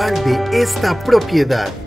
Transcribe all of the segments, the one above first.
de esta propiedad.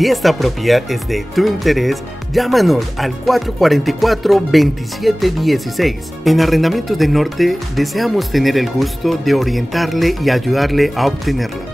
Si esta propiedad es de tu interés, llámanos al 444-2716. En Arrendamientos del Norte deseamos tener el gusto de orientarle y ayudarle a obtenerla.